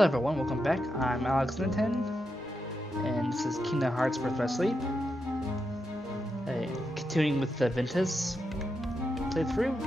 Hello everyone, welcome back. I'm Alex Ninten, and this is Kingdom Hearts Birth by Sleep. Uh, continuing with the Ventus playthrough.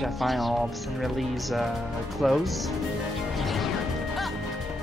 Gotta find all of Cinderelli's uh, clothes.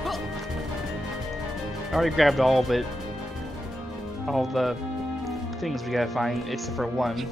I already grabbed all of it, all the things we gotta find, except for one.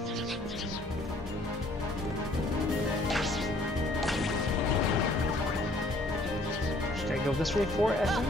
Go this way for it, I think?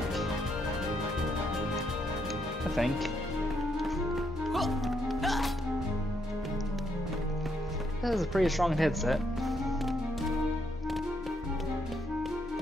I think. That is a pretty strong headset.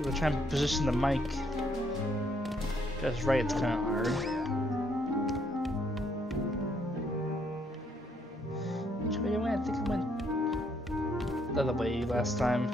We're trying to position the mic just right, it's kind of hard. Which way I went? I think I went the other way last time.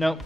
Nope.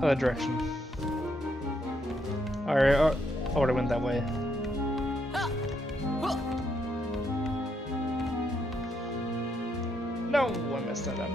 Other direction. Alright, oh, I already went that way. No, I messed that up.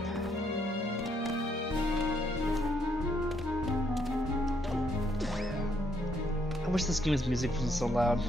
I wish this game's music wasn't so loud.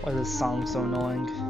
Why is this song so annoying?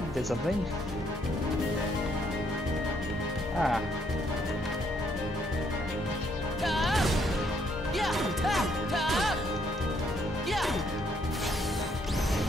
That did something. Ah.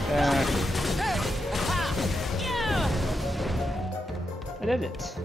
Uh, I did it.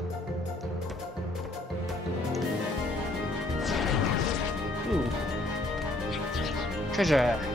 Ooh. Treasure.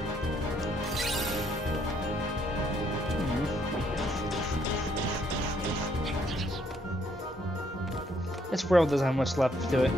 This world doesn't have much left to it.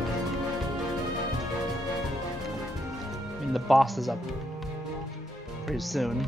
I mean, the boss is up pretty soon.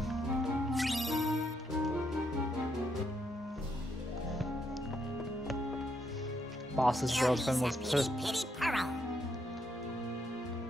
Boss's world fun was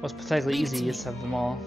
was easy easiest of them all.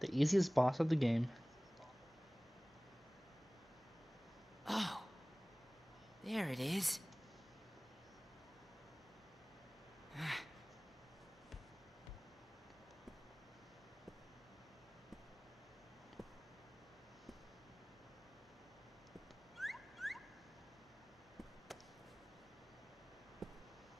The easiest boss of the game. Oh, there it is.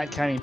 Not counting.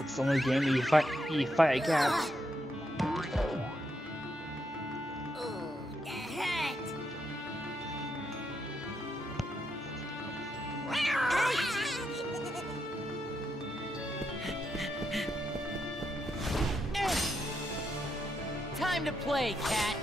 It's the only game that you fight you fight cat. Time to play, cat.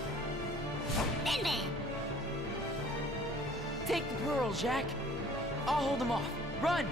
Take the pearls, Jaq. I'll hold them off. Run!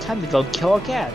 Time to go kill a cat.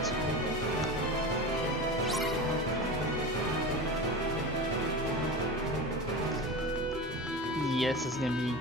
Yes, it's gonna be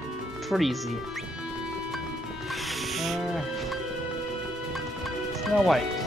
pretty easy. Uh, Snow White.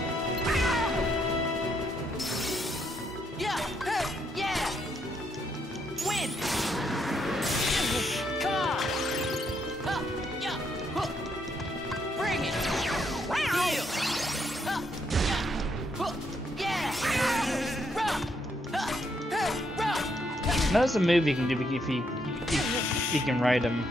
that's a move he can do if he if he can ride him.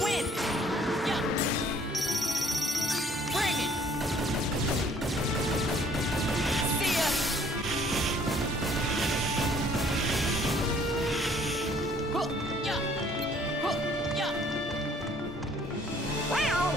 Win.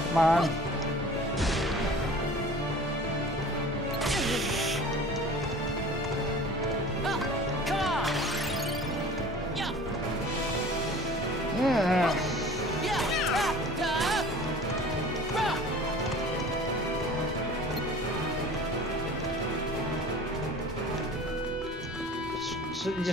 Come on.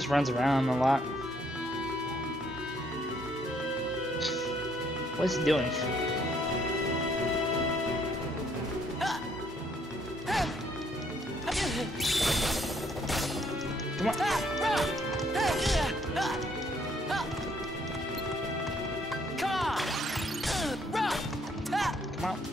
Just runs around a lot. What is he doing? Come on.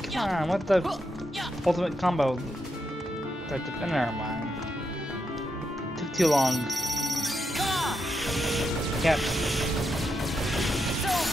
Come on! What the ultimate combo? Never mind. Took too long. Cat.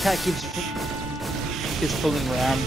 Cat keeps keeps fooling around.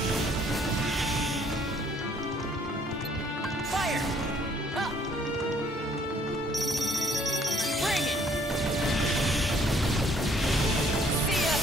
Fire! Bring it! See ya!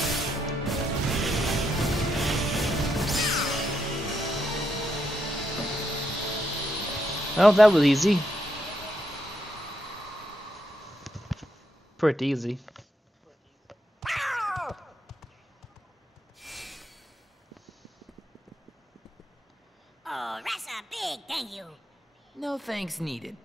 Well, that was easy. Pretty easy. Oh, that's a big thank you. No thanks needed.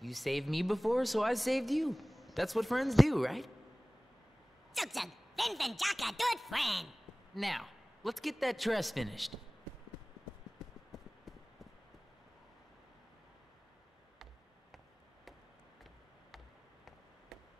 You saved me before, so I saved you. That's what friends do, right? Zug zug, Vin Vin Jaka, good friend. Now, let's get that dress finished.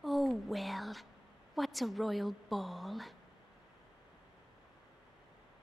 Oh, well, what's a royal ball?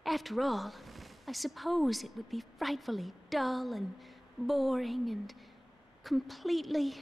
After all, I suppose it would be frightfully dull and boring and completely,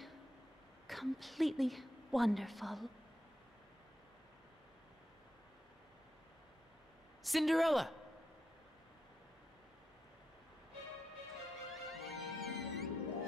completely wonderful. Cinderella!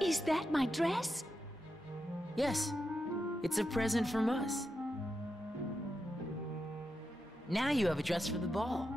Is that my dress? Yes, it's a present from us. Now you have a dress for the ball.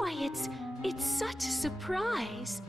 Why, it's, it's such a surprise.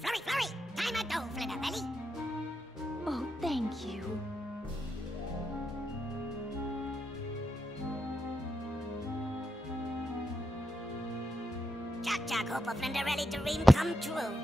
Flurry, flurry, time a dough, Flinterfelly. Oh, thank you. Jaq Jaq hope a Flinterelli dream come true.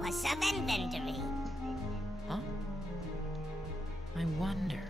What's a Venventory? Huh? I wonder.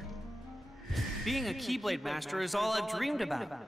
Being a Keyblade Master is all I've dreamed about.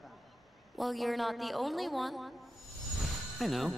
Well, you're not the only one. I know.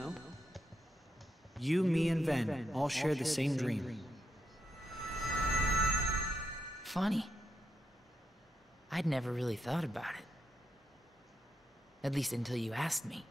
You, me, and Ven all share the same dream. Funny. I'd never really thought about it. At least until you asked me.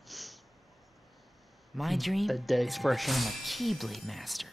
My hmm. dream The dead is to expression. become a Keyblade Master.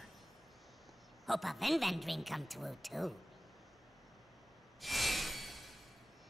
Hope a Ven Ven dream come true, too.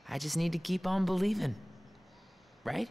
I just need to keep on believing. Right?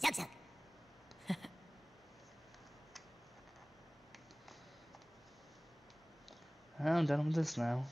Zug zug. I'm done with this now.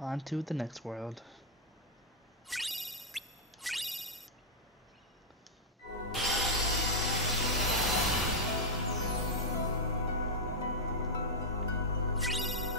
On to the next world.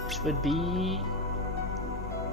Which would be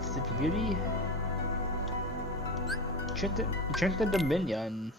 Sleepy Beauty. Check the check the Dominion.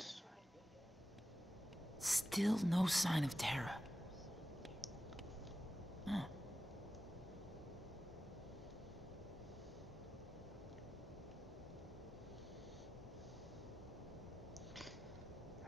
Still no sign of Terra. I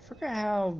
forget how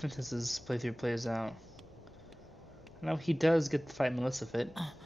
Princess's playthrough plays out. I know he does get to fight Maleficent. Stop! You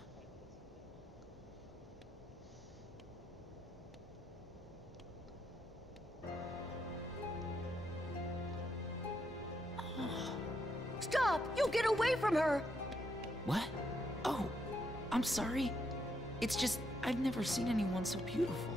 get away from her! What? Oh, I'm sorry. It's just, I've never seen anyone so beautiful.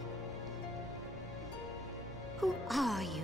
Who are you?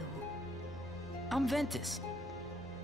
I'm Ventus.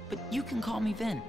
But you can call me Ven.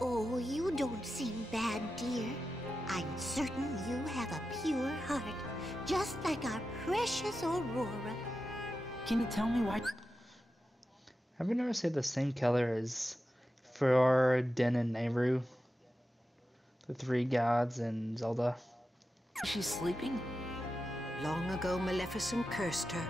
Oh, you don't seem bad, dear. I'm certain you have a pure heart. just like our precious Aurora. Can you tell me why Have you never they have the same color as Farore, Din and Nayru? The three gods in Zelda. she's sleeping? Long ago, Maleficent cursed her.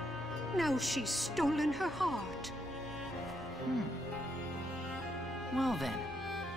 Now she's stolen her heart. Hmm. Well then,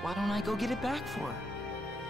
why don't I go get it back for her?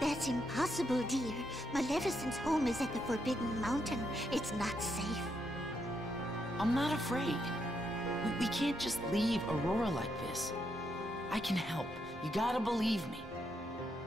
That's impossible, dear. Maleficent's home is at the Forbidden Mountain. It's not safe. I'm not afraid. We, we can't just leave Aurora like this. I can help. You gotta believe me.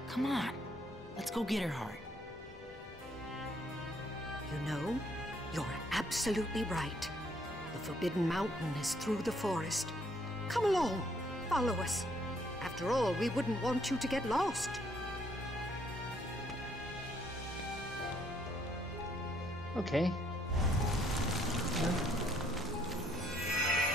Come on. Let's go get her heart. You know, you're absolutely right. The Forbidden Mountain is through the forest. Come along, follow us. After all, we wouldn't want you to get lost. Okay.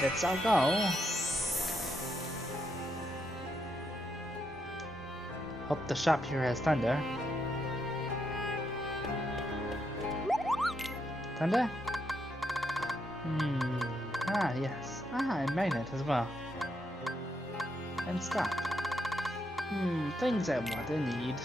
Let's all go. The shop here has thunder. Thunder? Hmm. Ah, yes. Ah, and magnet as well. And stop. Hmm, things I want and need.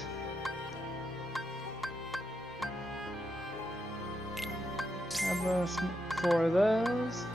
Have a of those.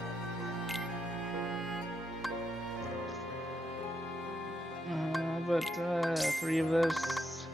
But uh, three of this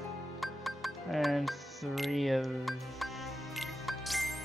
and three of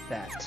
that.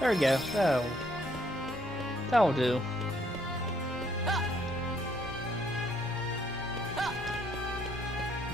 There we go. That'll that'll do.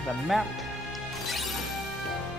The map.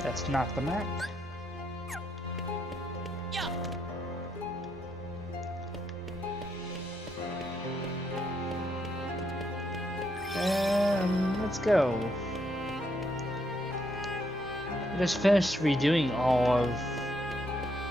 That's not the map. Go. I just finished redoing all of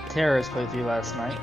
Terra's playthrough last night.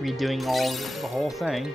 Redoing all the whole thing.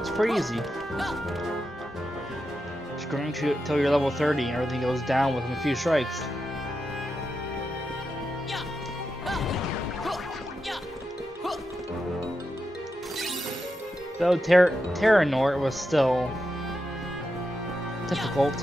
It's pretty easy. Just going to till you're level 30 and everything goes down within a few strikes. Though Ter Terranort was still difficult.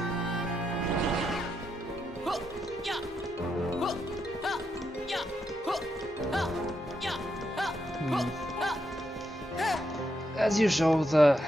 Hmm. As usual, the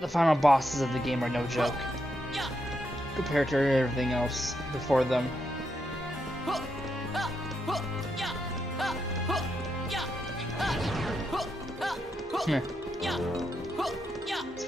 the final bosses of the game are no joke compared to everything else before them.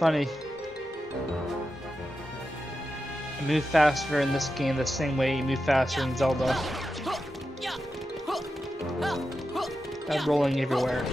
Funny. I move faster in this game the same way you move faster in Zelda. I'm rolling everywhere.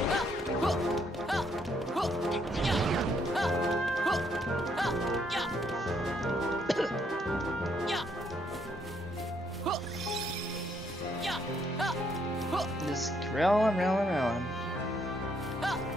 Just rolling, rolling, rolling.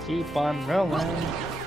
Keep on rolling.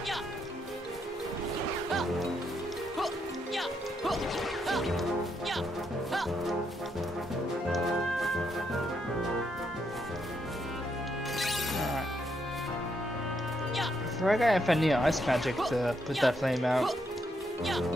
I forgot if I need ice magic to put that flame out.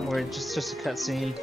Or just just a cutscene.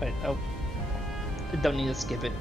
Wait, oh. I don't need to skip it.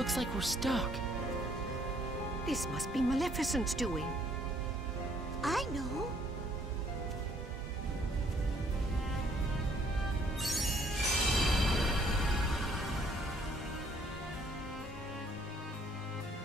Looks like we're stuck. This must be Maleficent's doing. I know.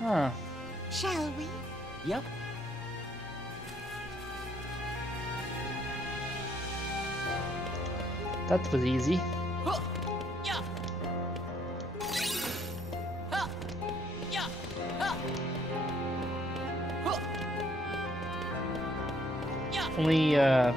Huh. Shall we? Yep. That was easy. Oh! Only, uh...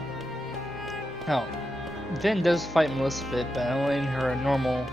Oh. Ven does fight Melissa, but only in her normal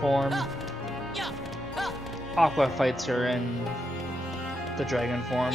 form. Aqua fights her in the dragon form.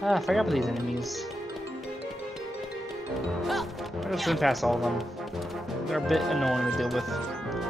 Ah, I forgot about these enemies. I'm just gonna pass all of them. They're a bit annoying to deal with.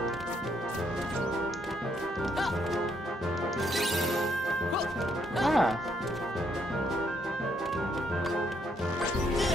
Ah.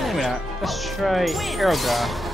Maybe not. Let's try Aeroga.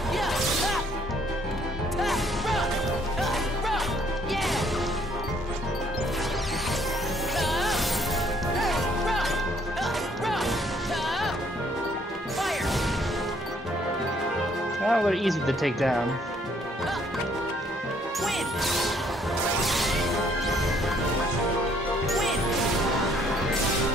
Oh, they're easy to take down.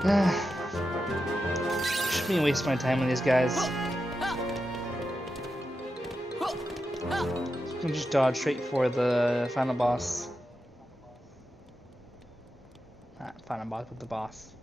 Shouldn't be wasting my time on these guys. I can just dodge straight for the final boss. Ah, final boss with the boss.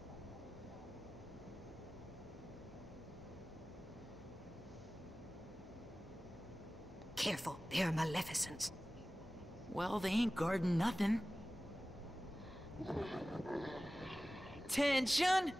Careful, they're Maleficents. Well, they ain't guarding nothing. Tension!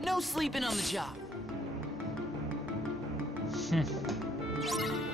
No sleeping on the job.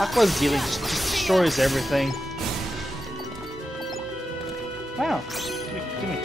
Aqua's dealing just, just destroys everything. Wow. Give me, give me.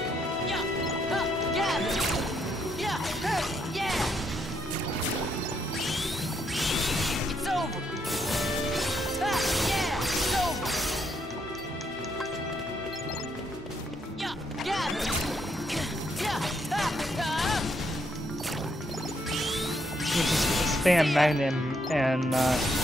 Spam Magnum and uh,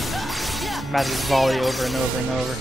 Magic Volley over and over and over.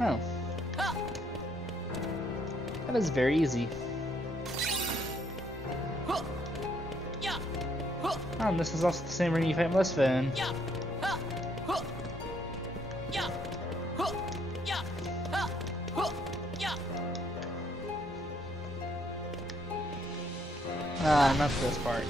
Oh. That is very easy. Oh, and this is also the same ring you fight Melissa in. Yeah! Ah, I not this part.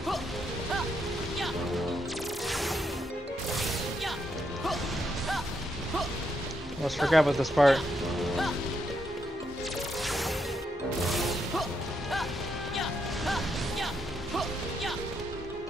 Let's forget about this part.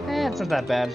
Eh, it's not that bad.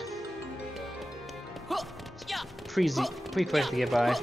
Pretty, pretty quick to get by.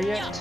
Ugh! Yeah!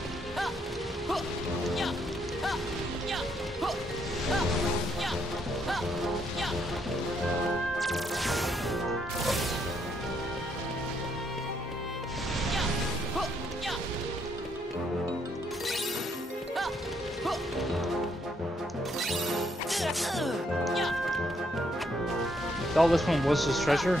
All this one was just treasure?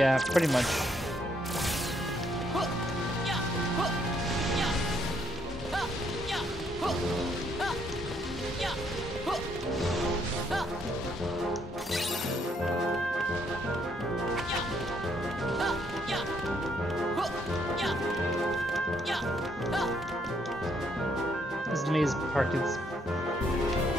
Yeah! Pretty much.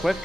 Quick.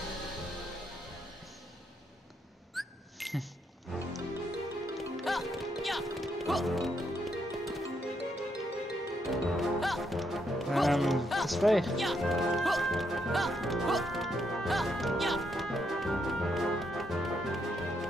um, this way.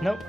Nope.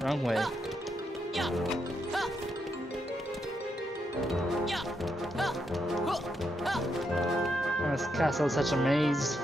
Wrong way. Oh, this castle is such a maze.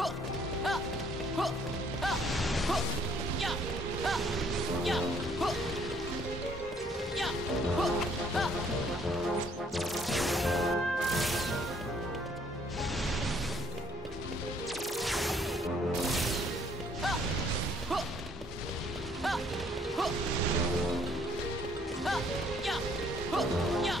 Come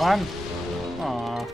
on. Aww.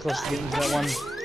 Close to getting that one.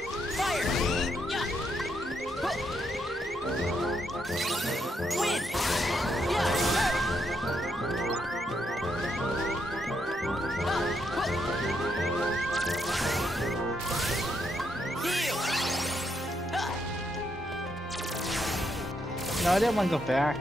No, I didn't want to go back.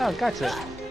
Oh, gotcha.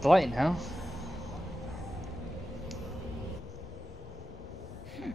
Got the light now. Hmm.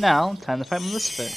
Now, time to fight Melissa.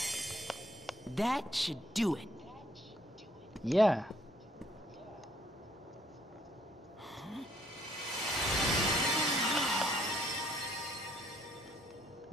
That should do it. Yeah.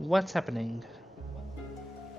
What's happening?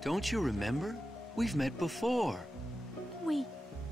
Don't you remember? We've met before. We.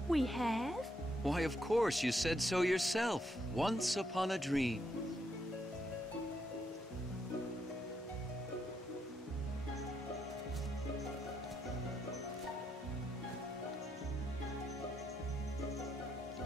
we have? Why, of course, you said so yourself. Once upon a dream.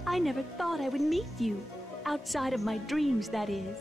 I never thought I would meet you. Outside of my dreams, that is.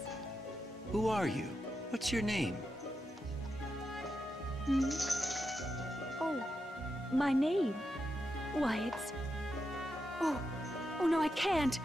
Who are you? What's your name? Oh, my name. Why, it's. Oh, oh no, I can't.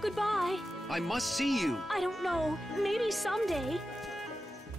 Goodbye. I must see you. I don't know. Maybe someday.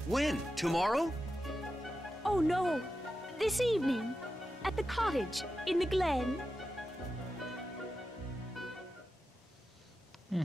When? Tomorrow? Oh no. This evening. At the cottage in the glen. Hmm.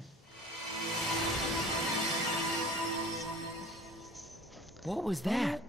What was that?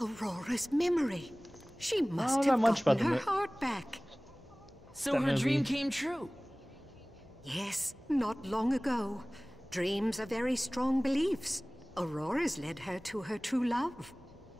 Aurora's memory. She must have much gotten her heart back. So That her dream came true. Yes, not long ago. Dreams are very strong beliefs. Aurora's led her to her true love.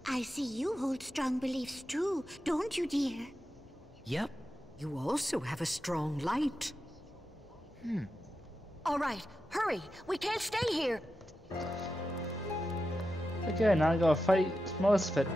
I see you hold strong beliefs too, don't you, dear? Yep. You also have a strong light. Hmm. All right, hurry. We can't stay here. Okay, now I gotta fight Melissa.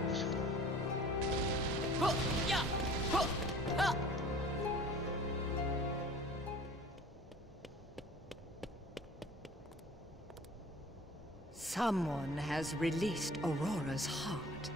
Someone has released Aurora's heart.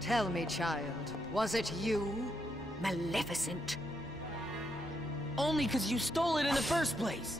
Tell me, child, was it you? Maleficent. Only because you stole it in the first place.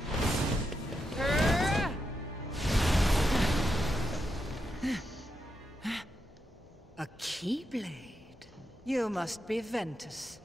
Keyblade. You must be Ventus.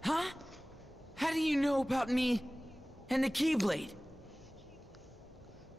Huh? How do you know about me and the Keyblade?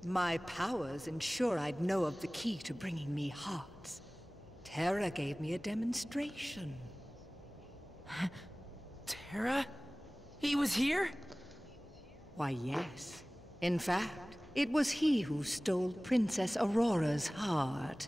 My powers ensure I'd know of the key to bringing me hearts. Terra gave me a demonstration. Terra? He was here? Why, yes. In fact, it was he who stole Princess Aurora's heart.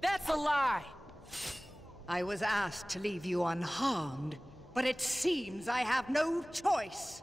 That's a lie! I was asked to leave you unharmed, but it seems I have no choice.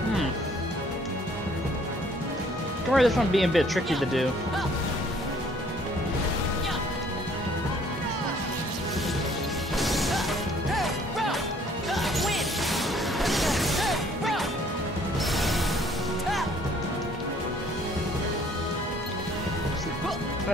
Hmm. Don't worry, this one being a bit tricky to do. Oh.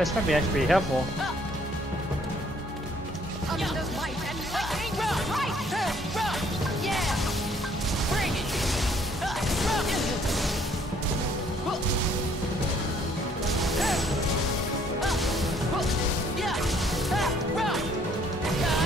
This might be actually helpful.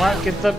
On, get the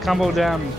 combo down.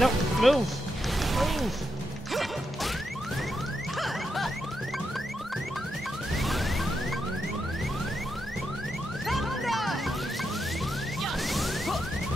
No, move! Move!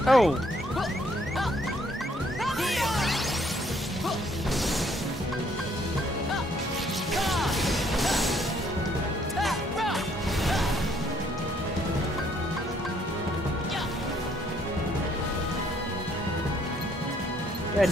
Oh!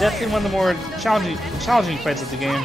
Definitely one of the more challenging challenging fights of the game.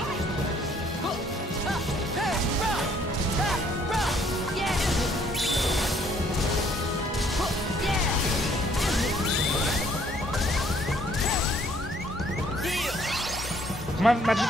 On, magic.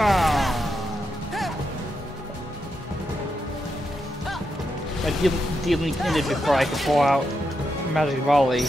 Ah. My deal dealing ended before I could pull out magic volley.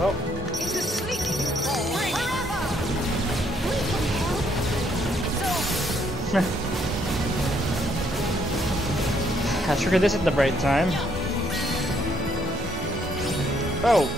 Oh. I triggered this at the right time. Oh.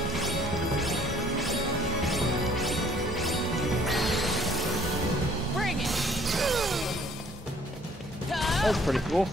Bring That was pretty cool.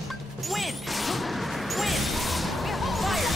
Win! Win! Fire.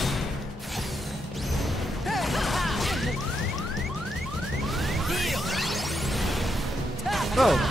Oh.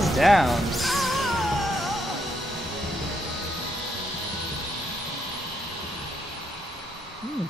She's down. Hmm.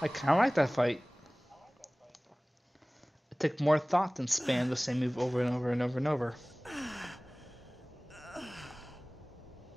I kind of like that fight. It took more thought than spam the same move over and over and over and over.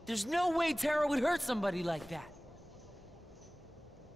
There's no way Terra would hurt somebody like that.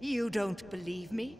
You don't believe me?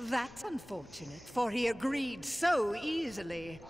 That's unfortunate, for he agreed so easily.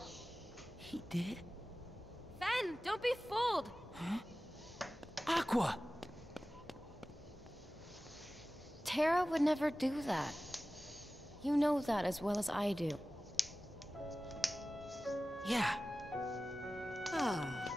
He did? Ven, don't be fooled. Aqua! Terra would never do that. You know that as well as I do. Yeah. Ah,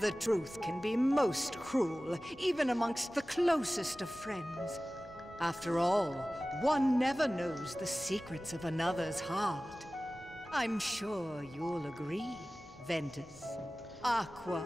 the truth can be most cruel, even amongst the closest of friends. After all, one never knows the secrets of another's heart. I'm sure you'll agree, Ventus. Aqua.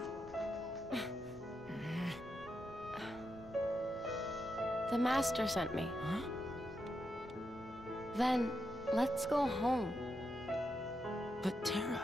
The Master sent me. Huh? Then, let's go home. But Terra...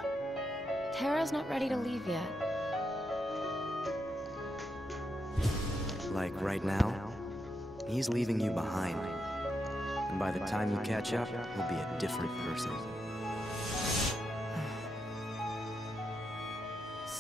Terra's not ready to leave yet. Like right now, he's leaving you behind. And by the time you catch up, he'll be a different person.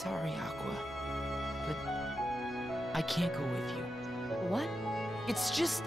sorry, Aqua, but I can't go with you. What? It's just,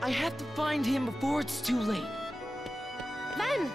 I have to find him before it's too late. Ven!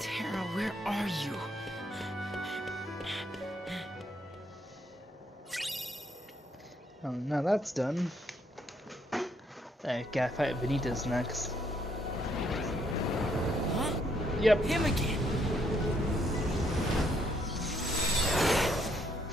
Terra, where are you? Oh, now that's done. I gotta fight Vanitas next. Huh? Yep. Him again.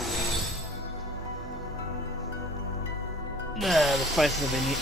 Uh, the fights of Veni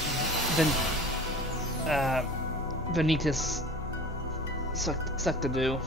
Ven uh, Vanitas suck, suck to do.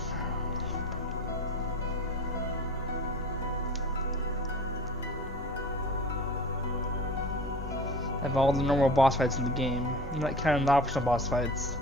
Of all the normal boss fights in the game, not counting the optional boss fights.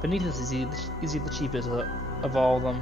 Vanitas is easy, easy the cheapest of, all of them.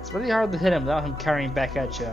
It's really hard to hit him without him carrying back at you.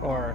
Or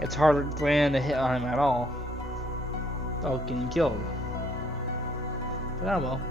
it's harder to land a hit on him at all without getting killed. But oh well.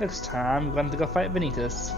Next time, I'm going to go fight Vanitas.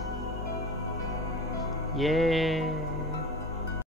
Yay!